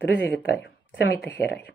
Друзі, вітаю! Це мій тихий рай.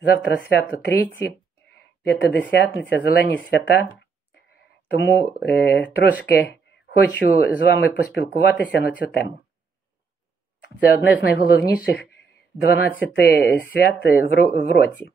Завтра свято Трійці, П'ятидесятниця, Зелені свята. Тому е, трошки хочу з вами поспілкуватися на цю тему. Це одне з найголовніших 12 свят в році.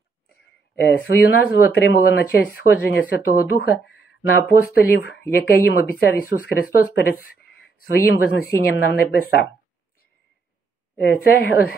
Е, свою назву отримала на честь сходження Святого Духа на апостолів, яке їм обіцяв Ісус Христос перед своїм Вознесінням на небеса. Е, це е,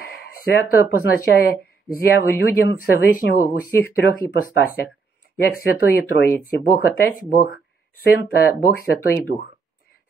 свято позначає з'яву людям Всевишнього в усіх трьох іпостасях, як Святої Троїці, Бог Отець, Бог Син та Бог Святий Дух.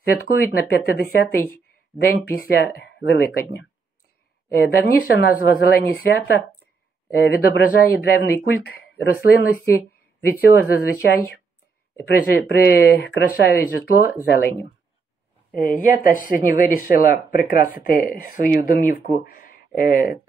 Святкують на 50-й день після Великодня. Е, давніша назва Зелені свята відображає древний культ рослинності, від цього зазвичай прикрашають житло зеленю. Е, я теж сьогодні вирішила прикрасити свою домівку е,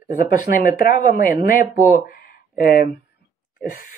запашними травами, не по, е,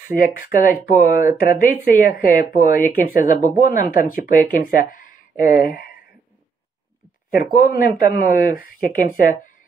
як сказати, по традиціях, по якимось забобонам там, чи по якимось церковним там, якимось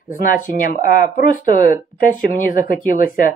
значенням, а просто те, що мені захотілося,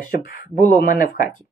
щоб було в мене в хаті.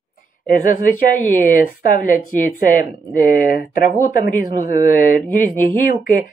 Е, зазвичай ставлять це е, траву, там різну, е, різні гілки,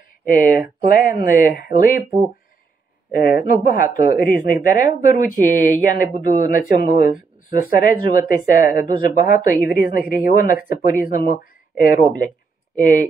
клен, липу. Ну, Багато різних дерев беруть. Я не буду на цьому зосереджуватися дуже багато, і в різних регіонах це по-різному роблять.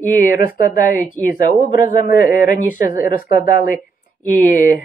І розкладають і за образами раніше розкладали, і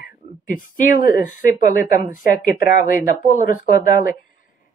під стіл сипали там всякі трави, на пол розкладали.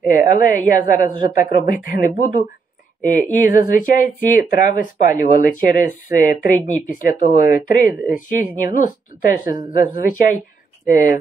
Е, але я зараз вже так робити не буду. Е, і зазвичай ці трави спалювали через е, три дні після того, 3-6 днів. Ну, теж зазвичай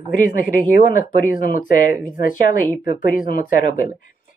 в різних регіонах по-різному це відзначали і по-різному це робили.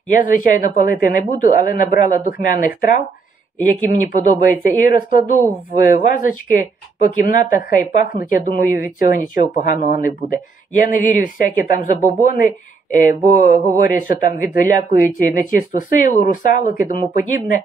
Я, звичайно, палити не буду, але набрала духмяних трав, які мені подобаються, і розкладу в вазочки по кімнатах, хай пахнуть. Я думаю, від цього нічого поганого не буде. Я не вірю в всякі там забобони. Е, бо говорять, що там відвилякують нечисту силу, русалок і тому подібне.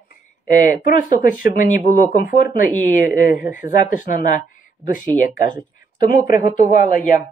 Е, просто хоч щоб мені було комфортно і е, затишно на душі, як кажуть. Тому приготувала я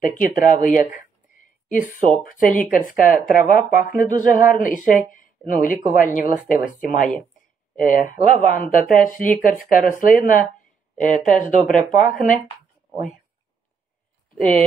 такі трави, як ісоп. Це лікарська трава, пахне дуже гарно і ще ну, лікувальні властивості має. Лаванда теж лікарська рослина, теж добре пахне. Ой.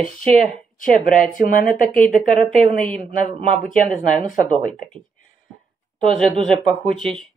Ще Чебрець у мене такий декоративний, мабуть, я не знаю, ну садовий такий. Теж дуже пахучий.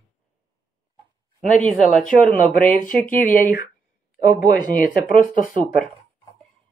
Нарізала чорнобривчиків, я їх обожнюю, це просто супер.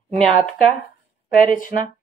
М'ятка перечна,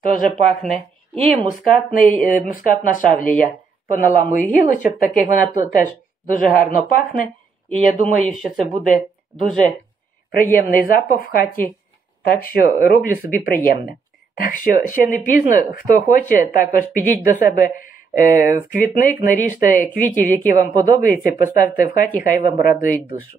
теж пахне. І мускатний, е, мускатна шавлія. Поналамую гілочок, таких вона теж дуже гарно пахне. І я думаю, що це буде дуже приємний запах в хаті. Так що роблю собі приємне. Так що ще не пізно, хто хоче, також підіть до себе е, в квітник, наріжте квітів, які вам подобаються, поставте в хаті, хай вам радують душу.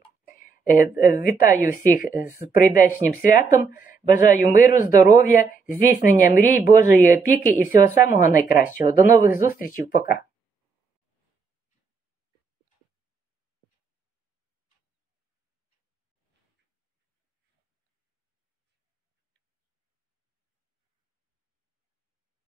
Е, е, вітаю всіх з прийдешнім святом. Бажаю миру, здоров'я, здійснення мрій, Божої опіки і всього самого найкращого. До нових зустрічей, пока.